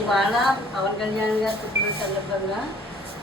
ఇవాళ పవన్ కళ్యాణ్ గారు పుట్టిన సందర్భంగా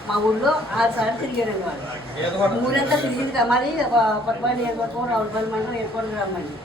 మా ఊళ్ళో ఆరు సార్లు తిరిగారండి వాళ్ళు. ఊరంతా తిరిగింది కదా మరి కొత్తపాటి నియోజకవర్గం రావులపల్లి మండలం ఎయిర్పోర్ట్ రమ్మండి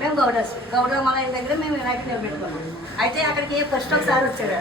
మేము గౌడస్ గౌడ మలయం దగ్గర మేము వినాయక నిలబెట్టుకున్నాం అయితే అక్కడికి ఫస్ట్ ఒకసారి వచ్చారు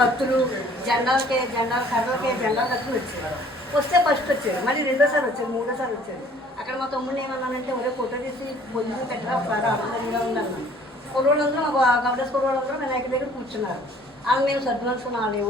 కత్తులు జెండాలకే జెండాల కర్రలకే జెండాల కత్తులు వచ్చారు వస్తే ఫస్ట్ వచ్చారు మళ్ళీ రెండోసారి వచ్చారు మూడోసారి వచ్చారు. అక్కడ మా తమ్ముడిని ఏమన్నానంటే ఒరే ఫోటో తీసి ముందు పెట్టరా ఒకసారి ఆనందంగా ఉందన్నాను కుర్రోళ్ళందరూ గౌడస్ గవర్నర్స్ కుర్రోళ్ళందరూ వినాయక దగ్గర కూర్చున్నారు. వాళ్ళు మేము సర్దుననుకున్నాం. వాళ్ళు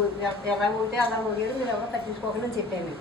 ఎలా ఉంటే అలా ఉండేది మీరు ఎవరో పట్టించుకోకండి అని చెప్పాము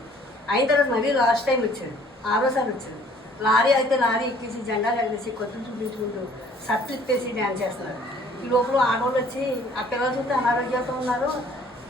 అయిన తర్వాత మళ్ళీ లాస్ట్ టైం వచ్చాడు ఆరోసారి వచ్చాడు లారీ అయితే లారీ ఎక్కేసి జెండాలు ఎగరేసి కొత్తలు చూపించుకుంటూ సత్తు ఇప్పేసి డ్యాన్స్ చేస్తున్నారు. ఈ లోపల ఆడవాళ్ళు వచ్చి ఆ పిల్లలు చూస్తే అనారోగ్యంతో ఉన్నారు?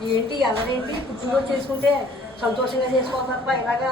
ఏంటి ఎవరేంటి? పుట్టినరోజు చేసుకుంటే సంతోషంగా చేసుకోవాలి తప్ప ఇలాగా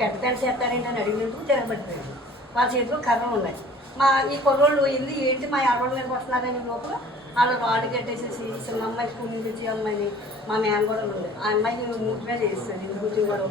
పెద్ద పెద్ద చేస్తారేంటి? అని అడిగినందుకు తిరగబడిపోయాడు వాళ్ళ చేతిలో కర్రలు ఉన్నాయి. మా ఈ కుర్రోళ్ళు వెళ్ళి ఏంటి మా ఆడవాళ్ళు మీద వస్తున్నారని లోపల వాళ్ళు రాళ్ళు కట్టేసేసి చిన్న అమ్మాయి స్కూల్ నుంచి వచ్చి అమ్మాయిని మా మేనగోడలు ఉంది ఆ అమ్మాయిని మూడు మీద వేస్తారు ఎందుకు కూడా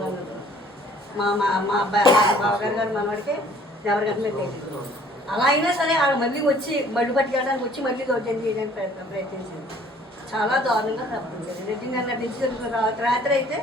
మా మా మా అబ్బాయి మా బావగారు గారు మనవాడికి ఎవరి గంట మీద అలా అయినా సరే వాళ్ళు మళ్ళీ వచ్చి మళ్ళీ పట్టుకెళ్ళడానికి వచ్చి మళ్ళీ దౌర్జన్యం చేయడానికి ప్రయత్నం ప్రయత్నించింది. చాలా దారుణంగా తప్పించారు రెడ్డి నెల నుంచి రాత్రి అయితే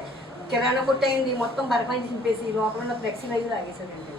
కిరాణా కొట్టయింది మొత్తం బరపాయి చింపేసి లోపల ఉన్న ఫ్లెక్సీలు అవి లాగేశారండి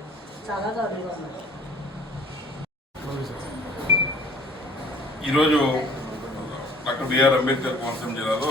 చాలా దారుణంగా ఉన్నారు ఈరోజు డాక్టర్ బిఆర్ అంబేద్కర్ కోనసీమ జిల్లాలో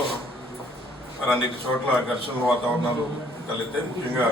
మరి అనేక చోట్ల ఘర్షణ వాతావరణాలు తలెత్తే ముఖ్యంగా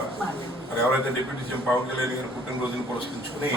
మరి ఎవరైతే డిప్యూటీ సీఎం పవన్ కళ్యాణ్ గారి పుట్టినరోజుని పురస్కరించుకుని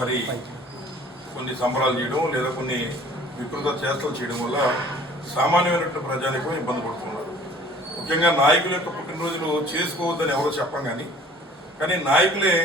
మరి కొన్ని సంబరాలు చేయడం లేదా కొన్ని వికృత చేష్టలు చేయడం వల్ల సామాన్యమైనటువంటి ప్రజానికం ఇబ్బంది పడుతున్నారు. ముఖ్యంగా నాయకుల యొక్క పుట్టినరోజులు చేసుకోవద్దని ఎవరో చెప్పం కానీ కానీ నాయకులే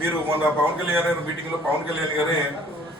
మీరు మొన్న పవన్ కళ్యాణ్ గారి మీటింగ్లో పవన్ కళ్యాణ్ గారే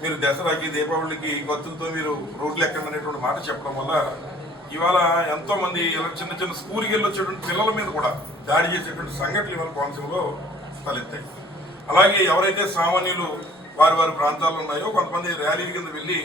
మీరు దసరాకి దీపావళికి గొత్తులతో మీరు రోడ్లు ఎక్కండి అనేటువంటి మాట చెప్పడం వల్ల ఇవాళ ఎంతో మంది ఇలా చిన్న చిన్న స్కూల్కి వెళ్ళి వచ్చేటువంటి పిల్లల మీద కూడా దాడి చేసేటువంటి సంఘటనలు ఇవాళ కోనసీమలో తలెత్తాయి. అలాగే ఎవరైతే సామాన్యులు వారి వారి ప్రాంతాల్లో ఉన్నాయో కొంతమంది ర్యాలీల కింద వెళ్ళి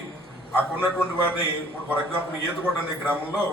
అక్కడ ఉన్నటువంటి వారిని ఇప్పుడు ఫర్ ఎగ్జాంపుల్ ఈతకోట అనే గ్రామంలో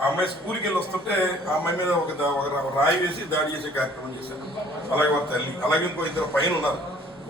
ఆ అమ్మాయి స్కూల్కి వెళ్ళి వస్తుంటే ఆ అమ్మాయి మీద ఒక దా- ఒక రాయి వేసి దాడి చేసే కార్యక్రమం చేశారు. అలాగే వారి తల్లి అలాగే ఇంకో ఇద్దరు పైన ఉన్నారు.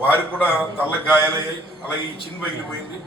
వారికి కూడా తల్ల గాయాలయ్యాయి అలాగే ఈ చిన్న పగిలిపోయింది.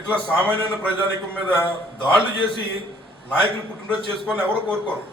ఇట్లా సామాన్యమైన ప్రజానీకం మీద దాడులు చేసి నాయకులు పుట్టినరోజు చేసుకోవాలని ఎవరు కోరుకోరు.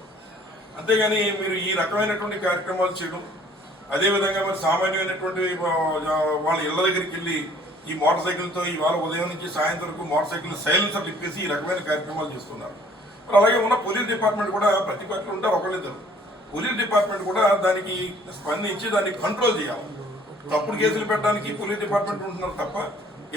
అంతేగాని మీరు ఈ రకమైనటువంటి కార్యక్రమాలు చేయడం అదేవిధంగా మరి సామాన్యమైనటువంటి వాళ్ళ ఇళ్ళ దగ్గరికి వెళ్ళి ఈ మోటార్ సైకిల్తో ఇవాళ ఉదయం నుంచి సాయంత్రం వరకు మోటార్ సైకిల్ సైలెన్సర్ తిప్పేసి ఈ రకమైన కార్యక్రమాలు చేస్తున్నారు. మరి అలాగే ఉన్న పోలీస్ డిపార్ట్మెంట్ కూడా ప్రతి పార్టీలో ఉంటారు ఒకళ్ళిద్దరు. పోలీస్ డిపార్ట్మెంట్ కూడా దానికి స్పందించి దాన్ని కంట్రోల్ చేయాలి. తప్పుడు కేసులు పెట్టడానికి పోలీస్ డిపార్ట్మెంట్ ఉంటున్నారు తప్ప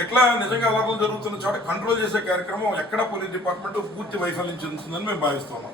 ఎట్లా నిజంగా అలర్లు జరుగుతున్న చోట కంట్రోల్ చేసే కార్యక్రమం ఎక్కడ పోలీస్ డిపార్ట్మెంట్ పూర్తి వైఫల్యం చెందుతుందని మేము భావిస్తున్నాం.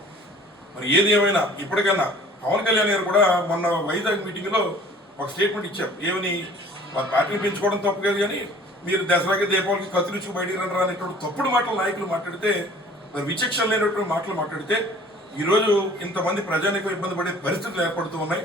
మరి ఏది ఏమైనా ఇప్పటికైనా పవన్ కళ్యాణ్ గారు కూడా మొన్న వైజాగ్ మీటింగ్లో ఒక స్టేట్మెంట్ ఇచ్చారు. ఏమని వారి పార్టీని పెంచుకోవడం తప్పు కాదు కానీ మీరు దసరాకి దీపావళికి కత్తిరించి బయటికి రండి అనేటువంటి తప్పుడు మాటలు నాయకులు మాట్లాడితే మరి విచక్షణ లేనటువంటి మాటలు మాట్లాడితే ఈరోజు ఇంతమంది ప్రజానికి ఇబ్బంది పడే పరిస్థితులు ఏర్పడుతూ ఉన్నాయి.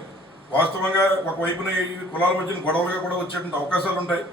వాస్తవంగా ఒకవైపున కులాల మధ్యన గొడవలుగా కూడా వచ్చేటువంటి అవకాశాలు ఉంటాయి.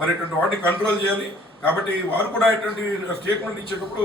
మరి ఇటువంటి వాటిని కంట్రోల్ చేయాలి. కాబట్టి వారు కూడా ఇటువంటి స్టేట్మెంట్ ఇచ్చేటప్పుడు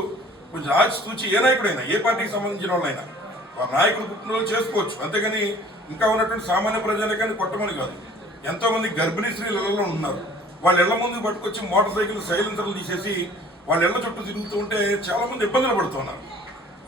కొంచెం ఆచితూచి ఏ నాయకుడైనా ఏ పార్టీకి సంబంధించిన వాళ్ళైనా వారి నాయకులు పుట్టినరోజు చేసుకోవచ్చు. అంతేగాని ఇంకా ఉన్నటువంటి సామాన్య ప్రజలకని కొట్టమని కాదు. ఎంతో మంది గర్భిణీ స్త్రీలు ఇళ్ళలో ఉన్నారు. వాళ్ళ ఇళ్ళ ముందు పట్టుకొచ్చి మోటార్ సైకిల్ సైలెన్సర్లు తీసేసి వాళ్ళ ఇళ్ళ చుట్టూ తిరుగుతూ ఉంటే చాలామంది ఇబ్బందులు పడుతున్నారు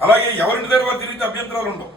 అలాగే ఎవరింటి దగ్గర వారు తిరిగితే అభ్యంతరాలు ఉండవు.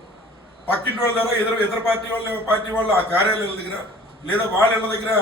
పక్కింటి వాళ్ళ దగ్గర ఇతర ఇతర పార్టీ వాళ్ళ పార్టీ వాళ్ళు ఆ కార్యాలయాల దగ్గర లేదా వాళ్ళ ఇళ్ళ దగ్గర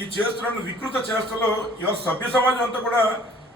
ఈ చేస్తున్న వికృత చేష్టలో ఇవాళ సభ్య సమాజం అంతా కూడా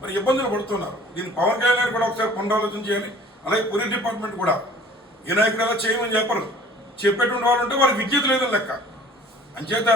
మరి ఇబ్బందులు పడుతున్నారు. దీన్ని పవన్ కళ్యాణ్ గారు కూడా ఒకసారి పునరాలోచన చేయాలి. అలాగే పోలీస్ డిపార్ట్మెంట్ కూడా. ఏ నాయకుడు ఎలా చేయమని చెప్పరు. చెప్పేటువంటి వాళ్ళు ఉంటే వారికి విద్యుత్ లేదని లెక్క. అంచేత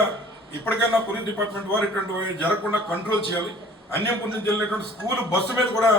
ఇప్పటికైనా పోలీస్ డిపార్ట్మెంట్ వారు ఇటువంటి జరగకుండా కంట్రోల్ చేయాలి. అన్యం పొందిన జరిగినటువంటి స్కూల్ బస్సు మీద కూడా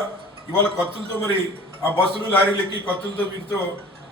ఇవాళ కత్తులతో మరి ఆ బస్సులు లారీలు ఎక్కి కత్తులతో వీటితో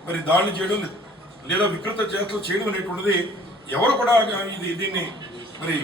మరి దాడులు చేయడం లేదు. వికృత చేతలు చేయడం అనేటువంటిది ఎవరు కూడా ఇది దీన్ని మరి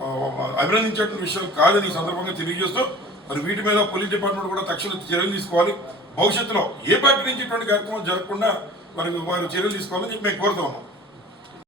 ఆ, అభినందించేటువంటి విషయం కాదని ఈ సందర్భంగా తెలియజేస్తూ మరి వీటి మీద పోలీస్ డిపార్ట్మెంట్ కూడా తక్షణ చర్యలు తీసుకోవాలి. భవిష్యత్తులో ఏ పార్టీ నుంచి ఇటువంటి కార్యక్రమం జరగకుండా మరి వారు చర్యలు తీసుకోవాలని చెప్పి మేము కోరుతా ఉన్నాం.